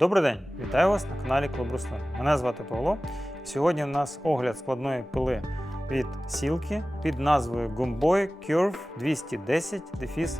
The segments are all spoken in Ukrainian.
Добрий день! Вітаю вас на каналі Клуб Руслин. Мене звати Павло. Сьогодні у нас огляд складної пили від сілки під назвою Gumboy Curve 210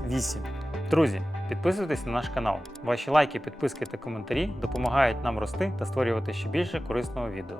8. Друзі, підписуйтесь на наш канал. Ваші лайки, підписки та коментарі допомагають нам рости та створювати ще більше корисного відео.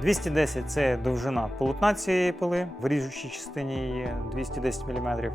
210 це довжина полотна цієї пили, в ріжучій частині її 210 мм,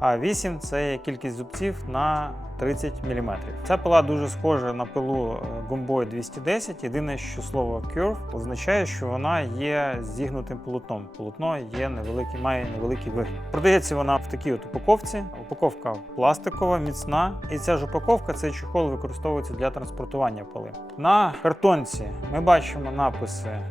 а 8 це кількість зубців на 30 мм. Ця пила дуже схожа на пилу е, Gumboy 210. Єдине, що слово curve означає, що вона є зігнутим полотном. Полотно є невеликий, має невеликий вигін. Продається вона в такій от упаковці. Упаковка пластикова, міцна. І ця ж упаковка, цей чехол використовується для транспортування пили. На картонці ми бачимо написи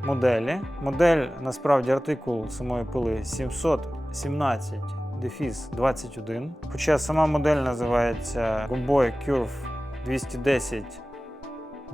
моделі. Модель насправді артикул самої пили 717 дефіс 21. Хоча сама модель називається Gumboy Curve 210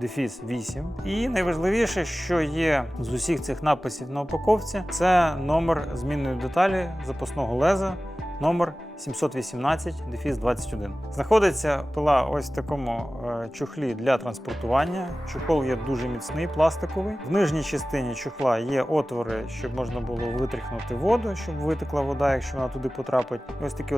дефіс 8. І найважливіше, що є з усіх цих написів на упаковці, це номер змінної деталі запасного леза. Номер 718 дефіс 21. Знаходиться пила ось в такому е, чохлі для транспортування. Чохол є дуже міцний, пластиковий. В нижній частині чохла є отвори, щоб можна було витряхнути воду, щоб витекла вода, якщо вона туди потрапить. І ось такий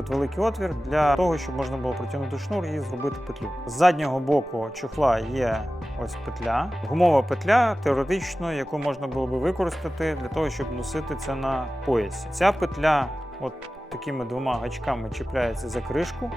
от великий отвір для того, щоб можна було протягнути шнур і зробити петлю. З заднього боку чохла є ось петля, гумова петля, теоретично, яку можна було би використати для того, щоб носити це на поясі. Ця петля, от такими двома гачками чіпляється за кришку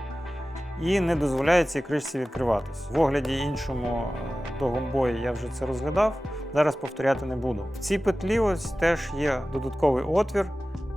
і не дозволяє цій кришці відкриватись. В огляді іншому е, до гомбої я вже це розглядав. Зараз повторяти не буду. В цій петлі ось теж є додатковий отвір.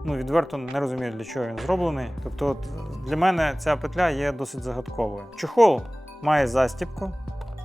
Ну, відверто не розумію, для чого він зроблений. Тобто, от, для мене ця петля є досить загадковою. Чохол має застіпку,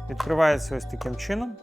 відкривається ось таким чином.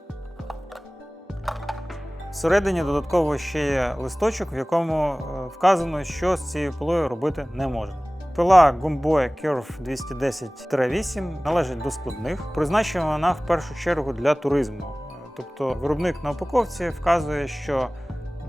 Всередині додатково ще є листочок, в якому е, вказано, що з цією пилою робити не можна. Пила Gumboy Curve 210-8 належить до складних. Призначена вона в першу чергу для туризму. Е, Тобто виробник на упаковці вказує, що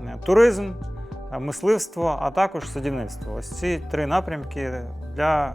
е, туризм, мисливство, а також садівництво. Ось ці три напрямки для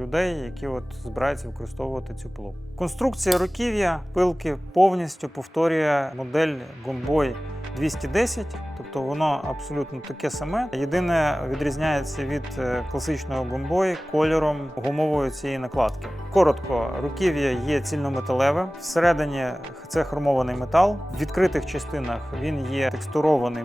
людей, які от збираються використовувати цю пилу. Конструкція руків'я пилки повністю повторює модель Gumboy 210, тобто воно абсолютно таке саме. Єдине відрізняється від е, класичного Gumboy кольором гумової цієї накладки. Коротко, руків'я є цільнометалеве, всередині це хромований метал. В відкритих частинах він є текстурований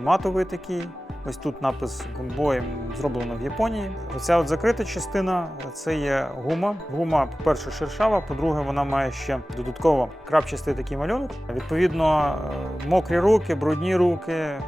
матовий такий. Ось тут напис Gumboy зроблено в Японії. Оця от закрита частина це є гума. Гума, по-перше, шершава, по-друге, вона має ще додатково крапчастий такий малюнок. Відповідно, е, мокрі руки, брудні руки.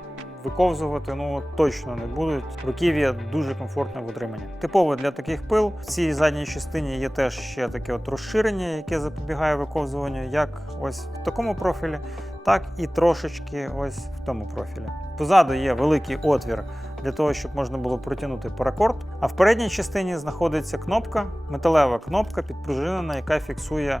Виковзувати ну точно не будуть. Руків'я дуже комфортне в утриманні. Типово для таких пил в цій задній частині є теж ще таке от розширення, яке запобігає виковзуванню, як ось в такому профілі, так і трошечки ось в тому профілі. Позаду є великий отвір для того, щоб можна було протягнути паракорд. А в передній частині знаходиться кнопка, металева кнопка підпружинена, яка фіксує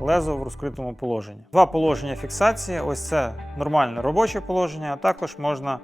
лезо в розкритому положенні. Два положення фіксації: ось це нормальне робоче положення, а також можна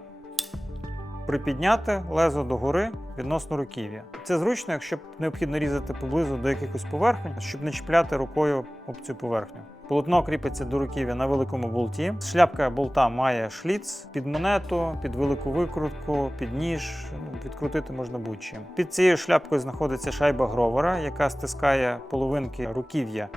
припідняти лезо догори відносно руків'я. Це зручно, якщо необхідно різати поблизу до якихось поверхень, щоб не чіпляти рукою об цю поверхню. Полотно кріпиться до руків'я на великому болті. Шляпка болта має шліц під монету, під велику викрутку, під ніж. Ну, відкрутити можна будь-чим. Під цією шляпкою знаходиться шайба гровера, яка стискає половинки руків'я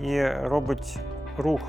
і робить рух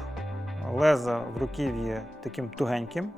леза в руків'ї таким тугеньким.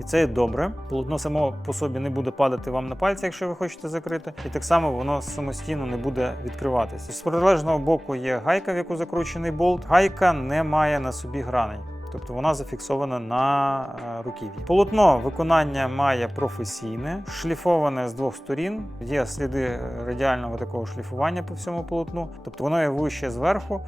І це є добре. Полотно само по собі не буде падати вам на пальці, якщо ви хочете закрити. І так само воно самостійно не буде відкриватися. З протилежного боку є гайка, в яку закручений болт. Гайка не має на собі граней. Тобто вона зафіксована на е, руків'ї. Полотно виконання має професійне, шліфоване з двох сторін. Є сліди радіального такого шліфування по всьому полотну. Тобто воно є вище зверху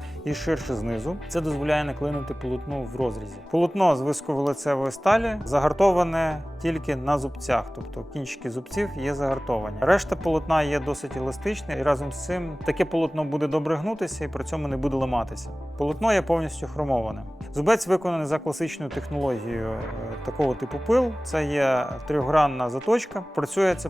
і ширше знизу. Це дозволяє не клинити полотно в розрізі. Полотно з висковолицевої сталі загартоване тільки на зубцях, тобто кінчики зубців є загартовані. Решта полотна є досить еластичне, і разом з цим таке полотно буде добре гнутися і при цьому не буде ламатися. Полотно є повністю хромоване. Зубець виконаний за класичною технологією е, такого типу пил. Це є трьохгранна заточка. Працює це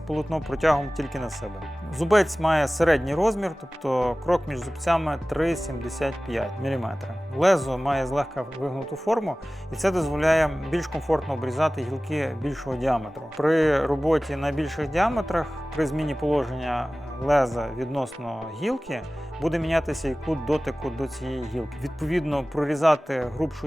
полотно протягом тільки на себе. Зубець має середній розмір, тобто крок між зубцями 3,75 мм. Лезо має злегка вигнуту форму, і це дозволяє більш комфортно обрізати гілки більшого діаметру. При роботі на більших діаметрах, при зміні положення леза відносно гілки, буде мінятися і кут дотику до цієї гілки. Відповідно, прорізати грубшу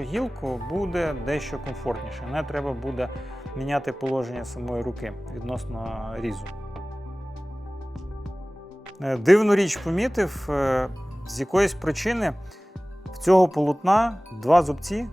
гілку буде дещо комфортніше. Не треба буде міняти положення самої руки відносно різу. Е, Дивну річ помітив, е, з якоїсь причини в цього полотна два зубці.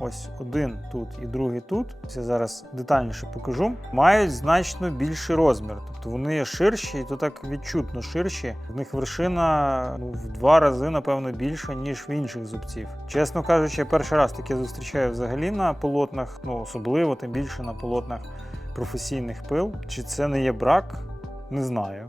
Ось один тут і другий тут. Я зараз детальніше покажу. Мають значно більший розмір. Тобто вони ширші, і то так відчутно ширші. В них вершина ну, в два рази, напевно, більша, ніж в інших зубців. Чесно кажучи, я перший раз таке зустрічаю взагалі на полотнах, ну особливо тим більше на полотнах професійних пил. Чи це не є брак? Не знаю.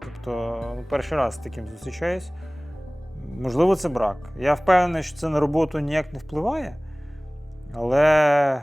Тобто, ну, перший раз з таким зустрічаюсь. Можливо, це брак. Я впевнений, що це на роботу ніяк не впливає. Але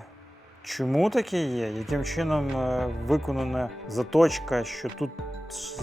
чому таке є? Яким чином е, виконана заточка, що тут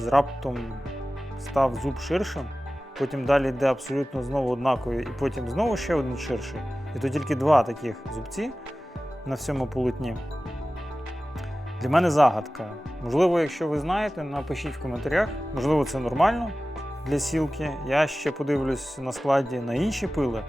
раптом став зуб ширшим, потім далі йде абсолютно знову однаковий, і потім знову ще один ширший. І то тільки два таких зубці на всьому полотні. Для мене загадка. Можливо, якщо ви знаєте, напишіть в коментарях. Можливо, це нормально для сілки. Я ще подивлюсь на складі на інші пили.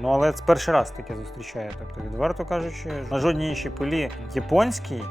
Ну, але це перший раз таке зустрічаю. Тобто, відверто кажучи, на жодній іншій пилі японській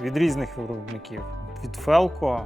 від різних виробників, від Felco,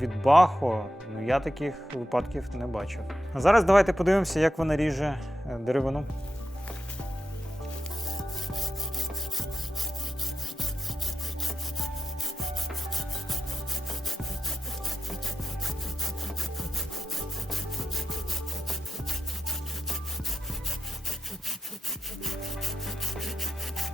від Бахо, ну я таких випадків не бачив. А зараз давайте подивимося, як вона ріже е, деревину.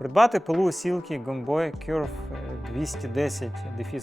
Придбати пилу сілки Gomboy Curve 210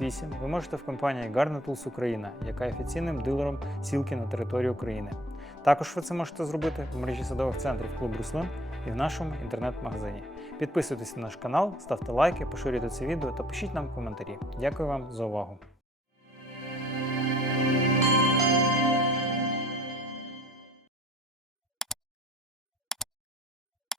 8 ви можете в компанії Garnet Tools Україна, яка є офіційним дилером сілки на території України. Також ви це можете зробити в мережі садових центрів клуб Руслин і в нашому інтернет-магазині. Підписуйтесь на наш канал, ставте лайки, поширюйте це відео та пишіть нам коментарі. Дякую вам за увагу!